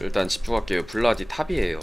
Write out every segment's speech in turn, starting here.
일단 집중할게요. 블라디 탑이에요.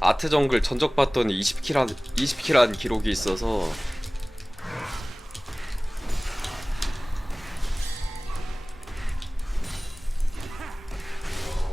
아트 정글 전적 봤더니 20킬 한 20킬 한 기록이 있어서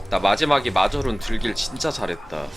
나 마지막에 마저룬 들길 진짜 잘했다.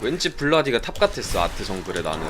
왠지 블라디가 탑 같았어 아트 정글에 나는.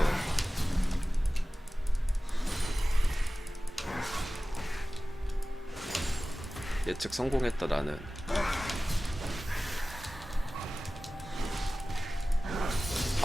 예측 성공했다 나는.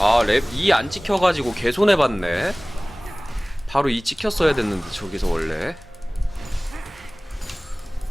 아, 랩 2 안 찍혀가지고 개 손해봤네. 바로 2 찍혔어야 됐는데, 저기서 원래.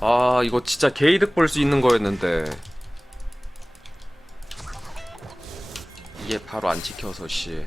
아, 이거 진짜 개이득 볼 수 있는 거였는데. 이게 바로 안 찍혀서, 씨.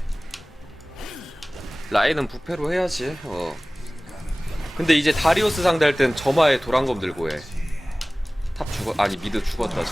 라인은 부패로 해야지, 어. 근데 이제 다리우스 상대할 땐 점화에 도란검 들고 해. 탑 죽었, 아니, 미드 죽었다, 쟤.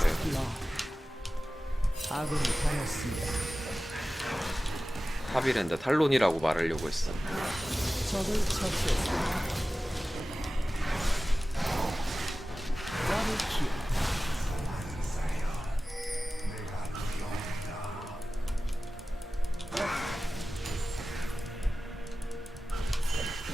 아군이 당했습니다. 탑이랜다 탈론이라고 말하려고 했어.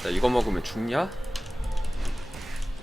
나 이거 먹으면 죽냐?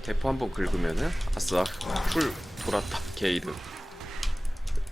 대포 한번 긁으면은 아싸 풀 돌았다 게이드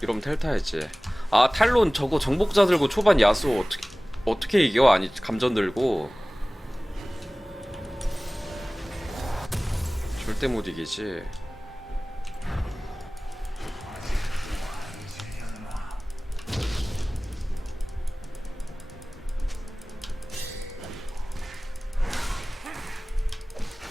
이러면 텔타야지 아 탈론 저거 정복자 들고 초반 야수 어떻게 어떻게 이겨? 아니 감전 들고. 절대 못 이기지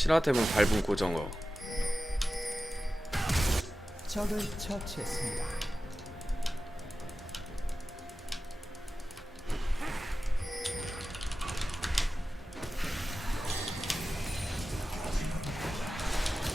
신화템은 밟은 고정어 적을 처치했습니다.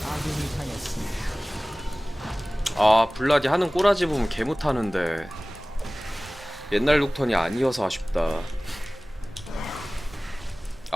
아군이 당했습니다. 아 블라디 하는 꼬라지 보면 개 못하는데 옛날 녹턴이 아니어서 아쉽다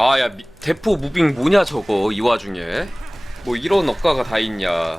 아야 대포 무빙 뭐냐 저거 이 와중에? 뭐 이런 억가가 다 있냐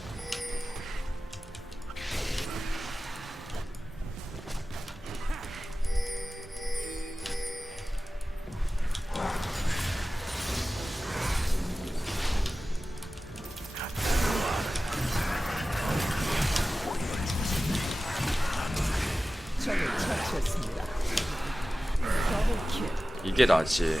이게 나지.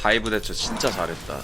다이브 대처 진짜 잘했다.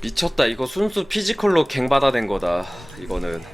미쳤다. 이거 순수 피지컬로 갱 받아낸 거다 이거는.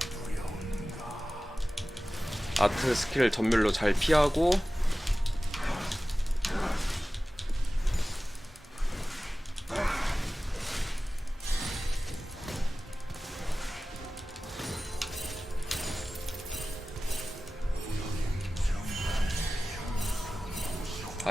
아트 스킬 전멸로 잘 피하고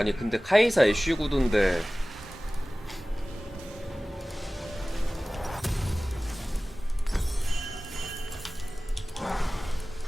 아니 근데 카이사 애쉬 구도인데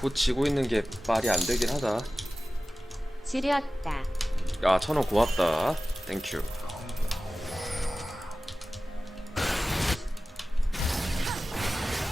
보 지고 있는 게 말이 안 되긴 하다. 지렸다. 야 천원 고맙다. 땡큐.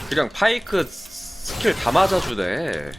그냥 파이크 스킬 다 맞아주네.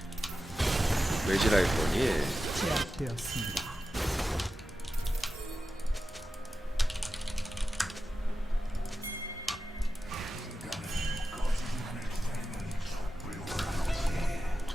왜지라 했더니 제압되었습니다.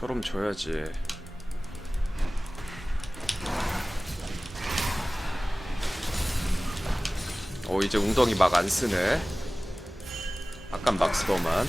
저럼 줘야지. 어 이제 웅덩이 막 안 쓰네. 아깐 막 쓰더만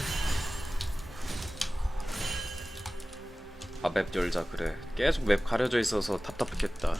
아 맵 열자 그래 계속 맵 가려져 있어서 답답했겠다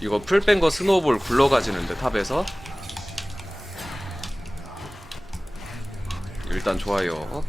이거 풀 뺀 거 스노우볼 굴러가지는데 탑에서? 일단 좋아요.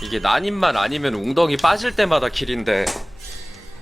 이게 난입만 아니면 웅덩이 빠질 때마다 길인데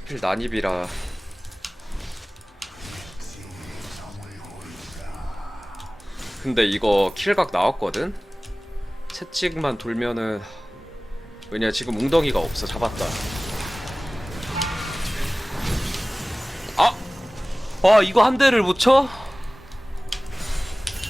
필 난입이라 근데 이거 킬각 나왔거든? 채찍만 돌면은 왜냐 지금 웅덩이가 없어 잡았다 아! 아 이거 한 대를 못 쳐?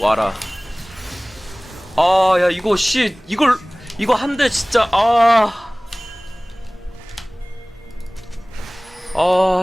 와라 아 야 이거 씨 이걸 이거 한 대 진짜 아아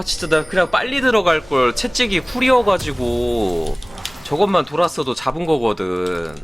진짜 나 그냥 빨리 들어갈 걸 채찍이 쿨이어가지고 저것만 돌았어도 잡은 거거든.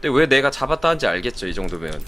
근데 왜 내가 잡았다는지 알겠죠 이 정도면.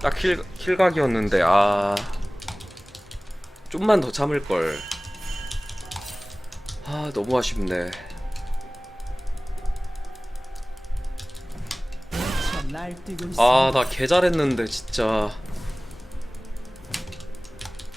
딱 힐, 힐각이었는데 아 좀만 더 참을 걸. 아 너무 아쉽네. 아 나 개 잘했는데 진짜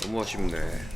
너무 아쉽네.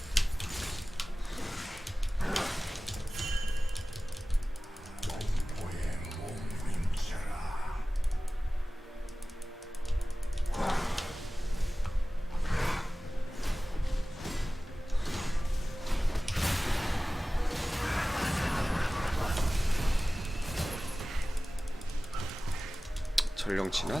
전령 치나?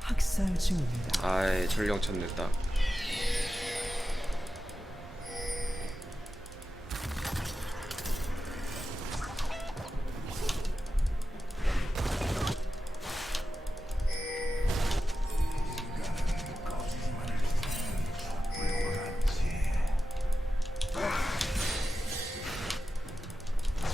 학살 중입니다. 아이 전령 쳤네 딱.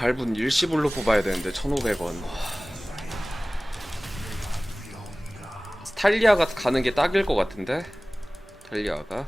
이거 발분 일시불로 뽑아야 되는데 1,500원. 탈리아가 가는 게 딱일 것 같은데? 탈리아가?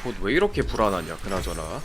야, 봇왜 이렇게 불안하냐, 그나저나.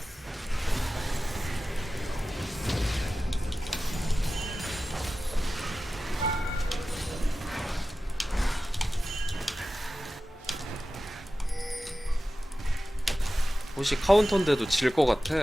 혹시 카운터인데도 질 것 같아.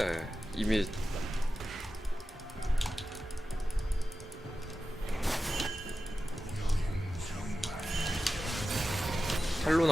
이미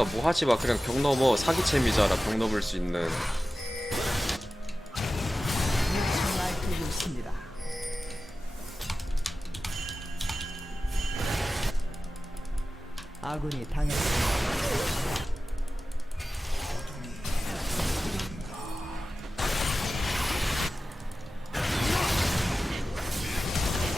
탈로나 뭐 하지 마. 그냥 벽 넘어 사기챔이잖아. 벽 넘을 수 있는. 아군이 당했습니다.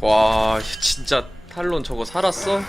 와, 진짜 탈론 저거 살았어?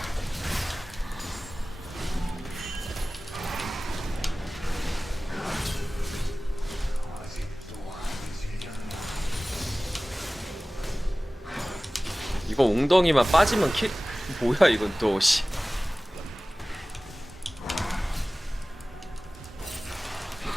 이거 웅덩이만 빠지면 킬 뭐야 이건 또 씨.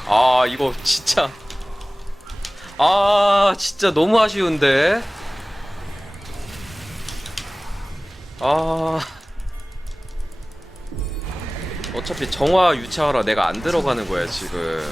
아 이거 진짜. 아 진짜 너무 아쉬운데. 아. 어차피 정화 유치하라 내가 안 들어가는 거야 지금.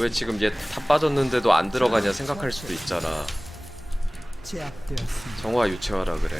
왜 지금 얘 다 빠졌는데도 안 들어가냐 생각할 수도 있잖아 제압되었습니다. 정화 유치하라 그래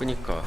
그니까.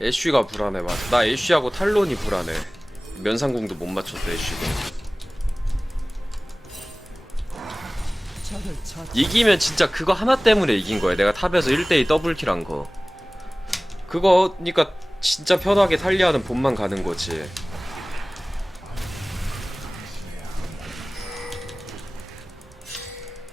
애쉬가 불안해 맞아. 나 애쉬하고 탈론이 불안해. 면상궁도 못 적을 처치. 이기면 진짜 그거 하나 때문에 이긴 거야. 내가 탑에서 1대2 더블킬 한거. 그거니까 진짜 편하게 탈리아는 본만 가는 거지.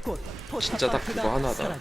곧 진짜 딱 그거 하나다.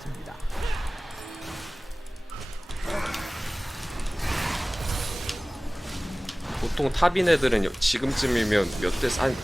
보통 탑인 애들은 여- 지금쯤이면 몇 데스 한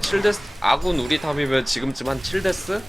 7데스 아군 우리 탑이면 지금쯤 한 7데스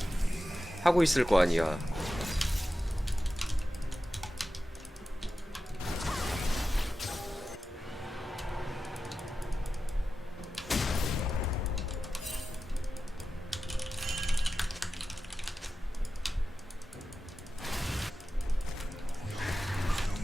하고 있을 거 아니야.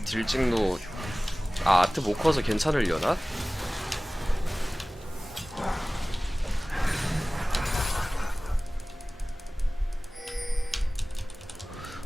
딜찍노 아 아트 못 커서 괜찮으려나?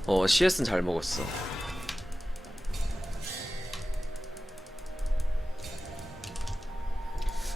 어 CS는 잘 먹었어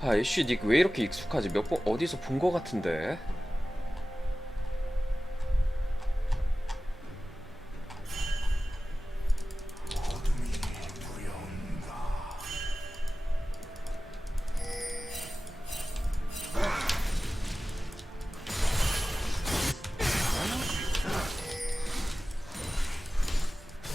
아 애쉬 닉 왜 이렇게 익숙하지? 몇 번 어디서 본 거 같은데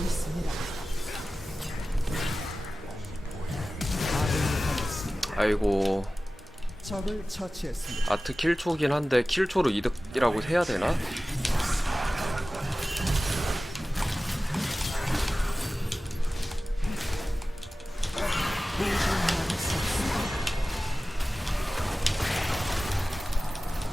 있습니다. 아이고 적을 처치했습니다. 아트 킬초긴 한데 킬초로 이득이라고 해야 되나?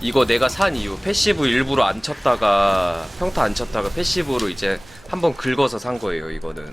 이거 내가 산 이유 패시브 일부러 안 쳤다가 평타 안 쳤다가 패시브로 이제 한번 긁어서 산 거예요 이거는.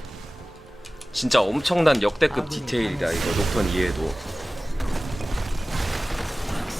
진짜 엄청난 역대급 디테일이다 이거 녹턴 이해도.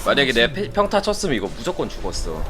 만약에 내가 패- 평타 쳤으면 이거 무조건 죽었어.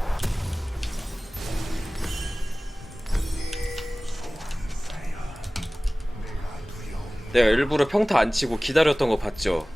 내가 일부러 평타 안 치고 기다렸던 거 봤죠?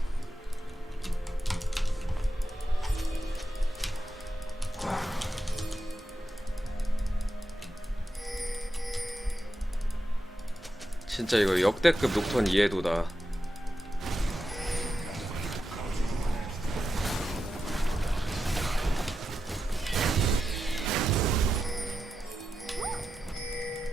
진짜 이거 역대급 녹턴 이해도다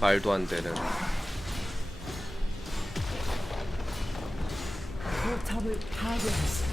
말도 안 되는.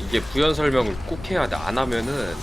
이게 부연 설명을 꼭 해야 돼. 안 하면은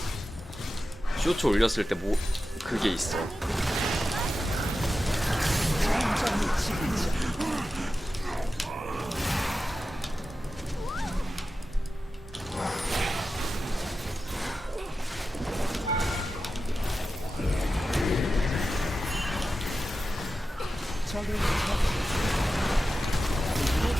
쇼츠 올렸을 때 뭐 그게 있어.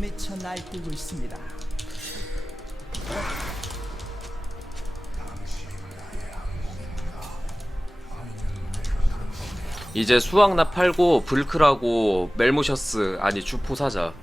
미쳐 날뛰고 있습니다. 이제 수학나 팔고 불크라고 멜모셔스 아니 주포 사자.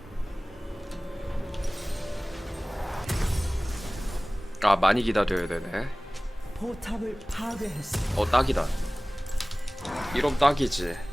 아 많이 기다려야 되네. 포탑을 파괴했습니다. 어 딱이다. 이럼 딱이지.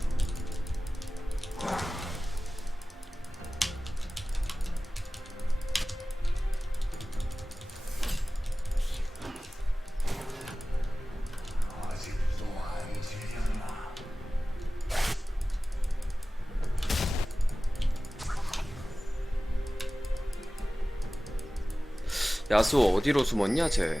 야수 어디로 숨었냐 쟤?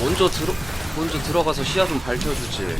먼저 들어 먼저 들어가서 시야 좀 밝혀주지.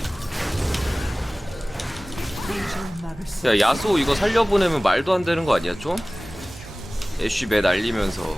야 야수 이거 살려보내면 말도 안 되는 거 아니야 좀? 애쉬 매 날리면서.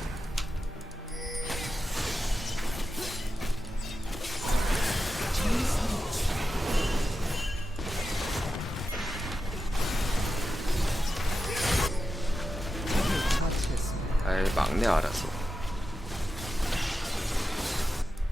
아이 막내 알아서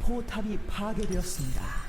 포탑이 파괴되었습니다.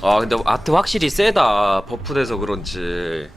아 근데 아트 확실히 세다. 버프돼서 그런지.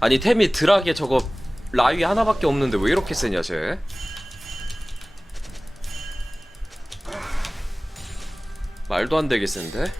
아니 템이 드락에 저거 라위 하나밖에 없는데 왜 이렇게 세냐 쟤? 말도 안 되게 센데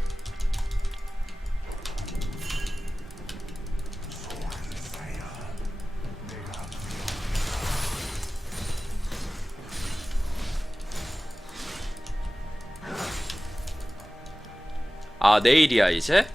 아 내일이야 이제?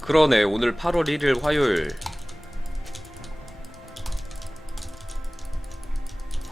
그러네. 오늘 8월 1일 화요일.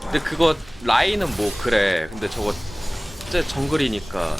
근데 그거 라인은 뭐 그래. 근데 저거 쟤 정글이니까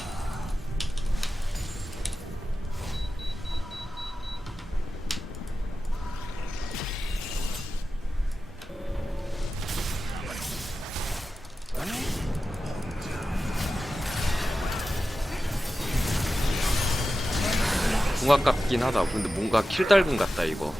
같긴 하다. 근데 뭔가 킬달군 같다 이거.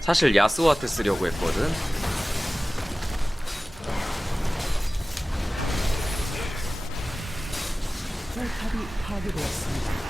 사실 야스와트 쓰려고 했거든. 포탑이 파괴되었습니다.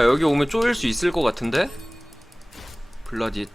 야 여기 오면 쪼일 수 있을 것 같은데? 블라디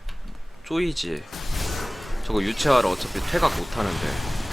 쪼이지 저거 유체하러 어차피 퇴각 못하는데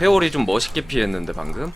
회오리 좀 멋있게 피했는데 방금?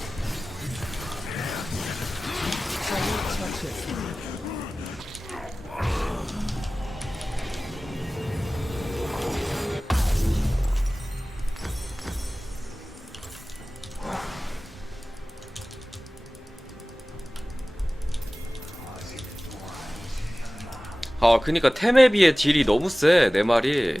그니까 비해 딜이 너무 세 내 말이.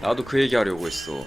나도 그 얘기 하려고 했어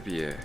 비해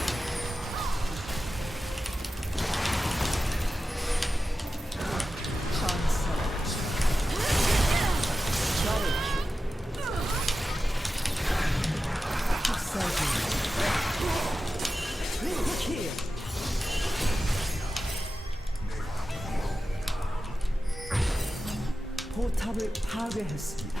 포탑을 파괴했습니다.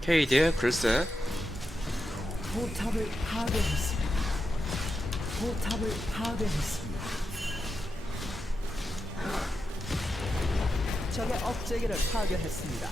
KD 글쎄 포탑을 파괴했습니다. 포탑을 파괴했습니다. 적의 업체계를 파괴했습니다.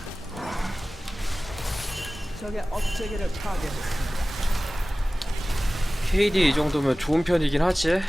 적의 업체계를 파괴했습니다. KD 이 정도면 좋은 편이긴 하지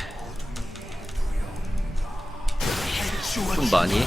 좀 많이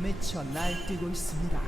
미쳐 날뛰고 있습니다.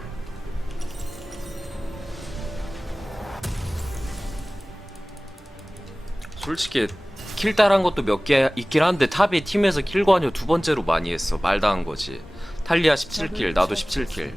솔직히 킬 따란 것도 몇 개 있긴 한데 탑이 팀에서 킬관여 두 번째로 많이 했어 말당한 거지 탈리아 17킬 나도 17킬.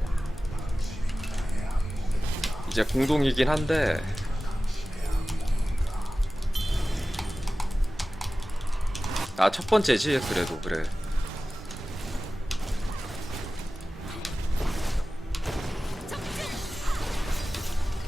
이제 공동이긴 한데. 아 첫 번째지 그래도 그래.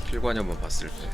킬관여만 봤을 때.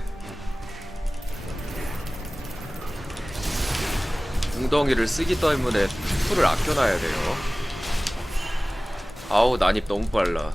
웅덩이를 쓰기 때문에 풀을 아껴놔야 돼요. 아우 난입 너무 빨라.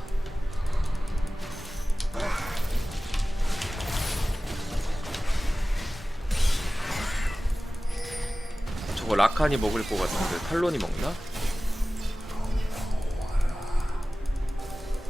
저거 라칸이 먹을 것 같은데 탈론이 먹나?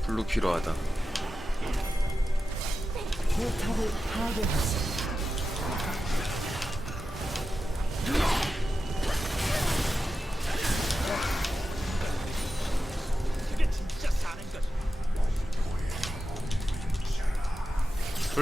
블루 필요하다. 포탑을 파괴했습니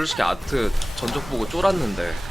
솔직히 아트 전적 보고 쫄았는데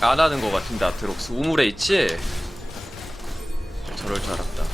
안 하는 것 같은데 아트록스 우물에 있지? 저럴 줄 알았다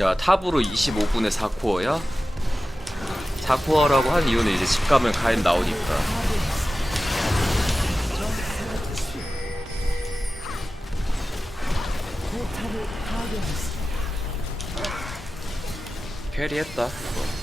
야 탑으로 25분에 4코어야? 4코어라고 한 이유는 이제 집 가면 가인 나오니까. 캐리했다 이거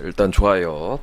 일단 좋아요.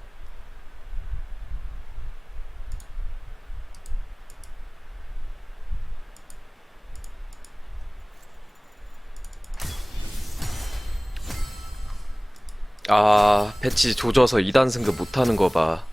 아 배치 조져서 2단 승급 못하는 거 봐.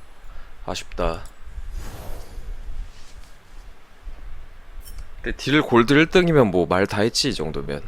아쉽다. 근데 딜 골드 1등이면 뭐 말 다 했지 이 정도면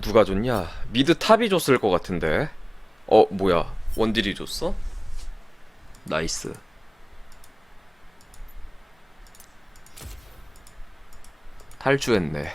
누가 줬냐? 미드 탑이 줬을 것 같은데. 어, 뭐야? 원딜이 줬어? 나이스. 탈주했네.